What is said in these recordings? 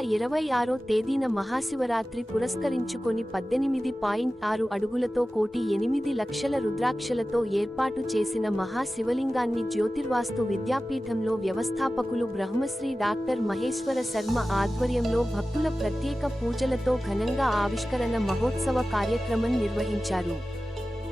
ఇరవై ఆరో తేదీన మహాశివరాత్రి పురస్కరించుకొని పద్దెనిమిది పాయింట్ ఆరు అడుగులతో కోటి ఎనిమిది లక్షల రుద్రాక్షలతో ఏర్పాటు చేసిన మహాశివలింగాన్ని జ్యోతిర్వాస్తు విద్యాపీఠంలో వ్యవస్థాపకులు బ్రహ్మశ్రీ డాక్టర్ మహేశ్వర శర్మ ఆధ్వర్యంలో భక్తుల ప్రత్యేక పూజలతో ఘనంగా ఆవిష్కరణ మహోత్సవ కార్యక్రమం నిర్వహించారు.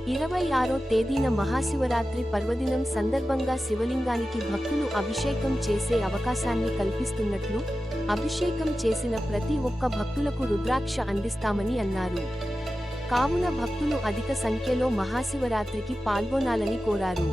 ఇరవై ఆరో తేదీన మహాశివరాత్రి పర్వదినం సందర్భంగా శివలింగానికి భక్తులు అభిషేకం చేసే అవకాశాన్ని కల్పిస్తున్నట్లు అభిషేకం చేసిన ప్రతి ఒక్క భక్తులకు రుద్రాక్ష అందిస్తామని అన్నారు. కావున భక్తులు అధిక సంఖ్యలో మహాశివరాత్రికి పాల్గొనాలని కోరారు.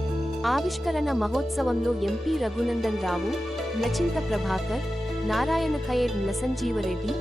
ఆవిష్కరణ మహోత్సవంలో ఎంపీ రఘునందన్ రావు నచింత ప్రభాకర్ నారాయణ ఖయర్ నసంజీవరెడ్డి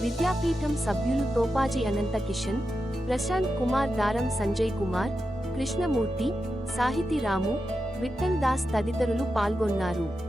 విద్యాపీఠం సభ్యులు తోపాజీ అనంత కిషన్ ప్రశాంత్ కుమార్ దారం సంజయ్ కుమార్ కృష్ణమూర్తి సాహితీ రాము విఠల్ దాస్ తదితరులు పాల్గొన్నారు.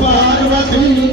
पार्वती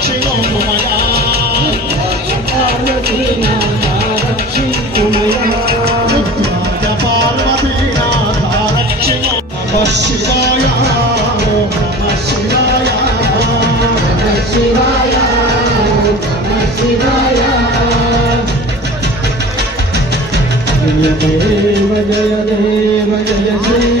देव जय देव जय श्री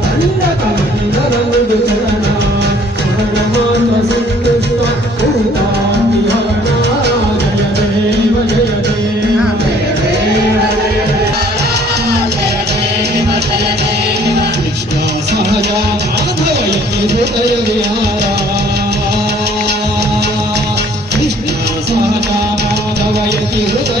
peligro.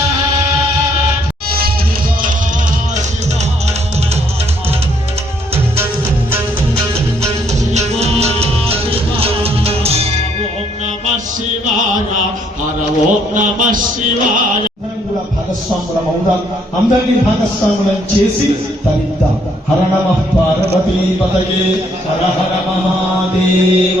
శివాయ హర ఓం నమ శివాయ. అందరం కూడా భాగస్వాములం అవుదాం అందరినీ భాగస్వాములను చేసి తరిద్దాం. హర నమ పార్వతీ పదయే హర హర మహాదేవ.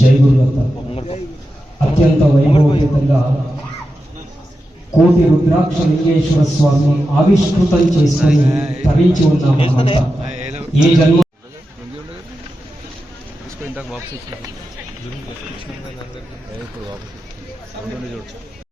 జై గురుదత్త. అత్యంత వైభవోపేతంగా కోటి రుద్రాక్ష లింగేశ్వర స్వామి ఆవిష్కృతం చేసుకుని తరించి ఉన్నాం ఏ జన్మ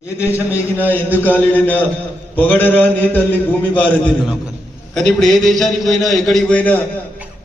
ఏ దేశం ఎగినా ఎందుకు కాలిడినా పొగడరా నీ తల్లి భూమి భారతిని కానీ ఇప్పుడు ఏ దేశానికి పోయినా ఎక్కడికి పోయినా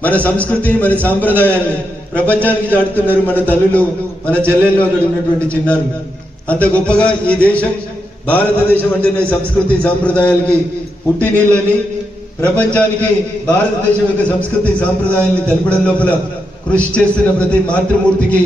మన సంస్కృతిని మన సాంప్రదాయాన్ని ప్రపంచానికి చాటుతున్నారు మన తల్లులు మన చెల్లెళ్ళు అక్కడ ఉన్నటువంటి చిన్నారు అంత గొప్పగా ఈ దేశం భారతదేశం అంటేనే సంస్కృతి సాంప్రదాయాలకి పుట్టి నీళ్ళని ప్రపంచానికి భారతదేశం యొక్క సంస్కృతి సాంప్రదాయాల్ని తెలపడం లోపల కృషి చేస్తున్న ప్రతి మాతృమూర్తికి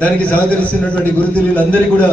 దానికి సహకరిస్తున్నటువంటి గురుతులందరికీ కూడా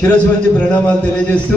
శిరస్సు ప్రణామాలు తెలియజేస్తూ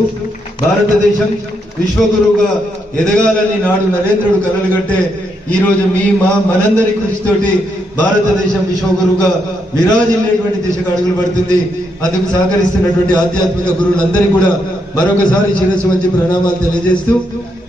భారతదేశం విశ్వగురువుగా ఎదగాలని నాడు నరేంద్రుడు కలలు కట్టే ఈ రోజు మీ మా మనందరి కృషితోటి భారతదేశం విశ్వగురువుగా విరాజిల్లేటువంటి దిశగా అడుగులు పడుతుంది. అందుకు సహకరిస్తున్నటువంటి ఆధ్యాత్మిక గురువులందరికీ కూడా మరొకసారి శిరస్సు మంచి ప్రణామాలు తెలియజేస్తూ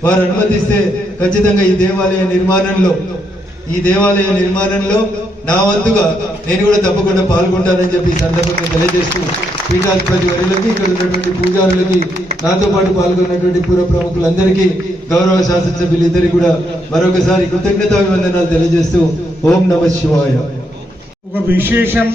వారు అనుమతిస్తే ఖచ్చితంగా ఈ దేవాలయ నిర్మాణంలో ఈ దేవాలయ నిర్మాణంలో నా వంతుగా నేను కూడా తప్పకుండా పాల్గొంటానని చెప్పి ఈ సందర్భంగా తెలియజేస్తూ పీఠాధిపతి వరులకి ఇక్కడ ఉన్నటువంటి పూజారులకి నాతో పాటు పాల్గొన్నటువంటి పూర్వ ప్రముఖులందరికీ గౌరవ శాసనసభ్యులు ఇద్దరికి కూడా మరొకసారి కృతజ్ఞతాభివందనాలు తెలియజేస్తూ ఓం నమ శివాయ. ఒక విశేషం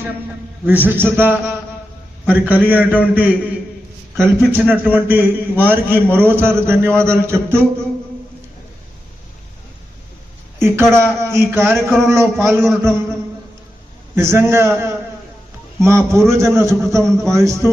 విశిష్టత మరి కలిగినటువంటి కల్పించినటువంటి వారికి మరోసారి ధన్యవాదాలు చెప్తూ ఇక్కడ ఈ కార్యక్రమంలో పాల్గొనటం నిజంగా మా పూర్వజన్మ సుకృతం భావిస్తూ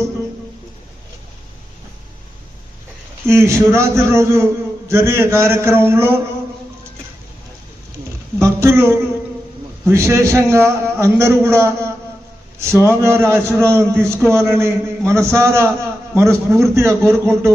ఈ శివరాత్రి రోజు జరిగే కార్యక్రమంలో భక్తులు విశేషంగా అందరూ కూడా స్వామివారి ఆశీర్వాదం తీసుకోవాలని మనసారా మనస్ఫూర్తిగా కోరుకుంటూ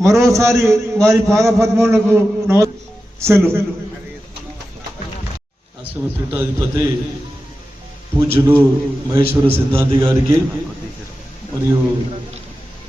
మరోసారి వారి పాదపద్మములకు నవ సెలవు ఆశ్రమ పీఠాధిపతి పూజ్యులు మహేశ్వర సిద్ధాంతి గారికి మరియు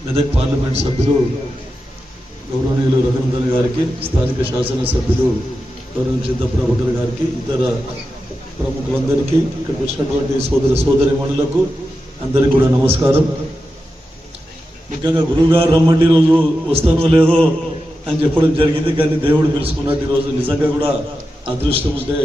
మెదక్ పార్లమెంట్ సభ్యులు గౌరవనీయులు రఘునందన్ గారికి స్థానిక శాసనసభ్యులు గౌరవ చిత్త ప్రభాకర్ గారికి ఇతర ప్రముఖులందరికీ ఇక్కడికి వచ్చినటువంటి సోదర సోదరిమణులకు అందరికీ కూడా నమస్కారం. ముఖ్యంగా గురువు గారు రమ్మంటే రోజు వస్తానో లేదో అని చెప్పడం జరిగింది కానీ దేవుడు పిలుచుకున్నట్టు ఈరోజు రోజు నిజంగా కూడా అదృష్టం ఉంటే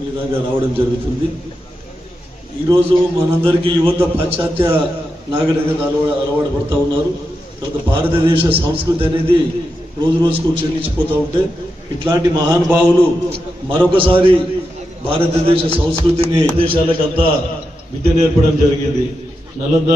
ఈ విధంగా రావడం జరుగుతుంది. ఈరోజు మనందరికీ యువత పాశ్చాత్య నాగరికత అలవా అలవాటు పడతా ఉన్నారు. తర్వాత భారతదేశ సంస్కృతి అనేది రోజు రోజుకు క్షీణించిపోతూ ఉంటే ఇట్లాంటి మహానుభావులు మరొకసారి భారతదేశ సంస్కృతిని దేశాలకంతా విద్య నేర్పడం జరిగింది. నలంద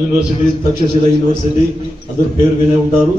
యూనివర్సిటీ తక్షశిల యూనివర్సిటీ అందరు పేరు వినే ఉంటారు.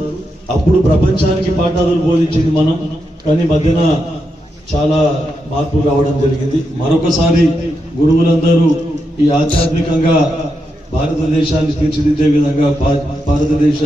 అప్పుడు ప్రపంచానికి పాఠాలు బోధించింది మనం. కానీ మధ్యన చాలా మార్పులు రావడం జరిగింది. మరొకసారి గురువులందరూ ఈ ఆధ్యాత్మికంగా భారతదేశాన్ని తీర్చిదిద్దే విధంగా భారతదేశ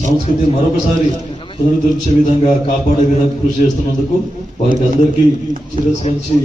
సంస్కృతి మరొకసారి పునరుద్ధరించే విధంగా కాపాడే విధంగా కృషి చేస్తున్నందుకు వారికి అందరికీ శిరస్కరించి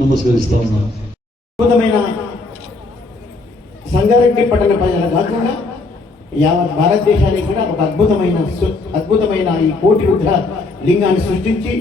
నమస్కరిస్తా ఉన్నాను అద్భుతమైన సంగారెడ్డి పట్టణ ప్రజలు కాకుండా యావత్ భారతదేశానికి కూడా ఒక అద్భుతమైన అద్భుతమైన ఈ కోటి రుద్ర లింగాన్ని సృష్టించి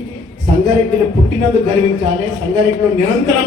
సంగారెడ్డిలో పుట్టినందుకు గర్వించాలి సంగారెడ్డిలో నిరంతరం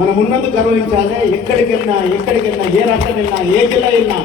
మనం ఉన్నందుకు గర్వించాలి. ఎక్కడికి వెళ్ళినా ఎక్కడికి వెళ్ళినా ఏ రాష్ట్రం వెళ్ళినా ఏ జిల్లా వెళ్ళినా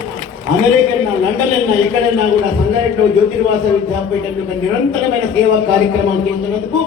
అమెరికా వెళ్ళినా లండన్ వెళ్ళినా ఎక్కడైనా కూడా సంగారెడ్డిలో జ్యోతిర్వాస విద్యాపీఠం యొక్క నిరంతరమైన సేవా కార్యక్రమాలు చేస్తున్నందుకు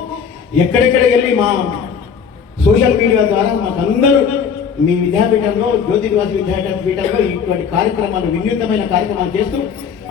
ఎక్కడెక్కడికి వెళ్ళి మా సోషల్ మీడియా ద్వారా మాకు అందరూ మీ విద్యాపీఠంలో జ్యోతిర్వాస విద్యాపీఠంలో ఇటువంటి కార్యక్రమాలు వినూత్నమైన కార్యక్రమాలు చేస్తూ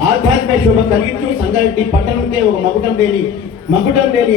ఆధ్యాత్మిక శోభ కలిగించు సంగారెడ్డి పట్టణంకే ఒక మకుటం లేని మకుటం లేని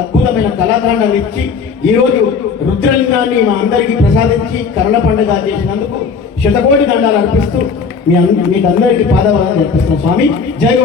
అద్భుతమైన కళాకాండాలు ఇచ్చి ఈరోజు రుద్రలింగాన్ని మా అందరికీ ప్రసాదించి కరణ పండుగ చేసినందుకు శతకోటి దండాలు అర్పిస్తూ మీ మీకు అందరికీ పాదవాదాలు అర్పిస్తున్నాం. స్వామి జయ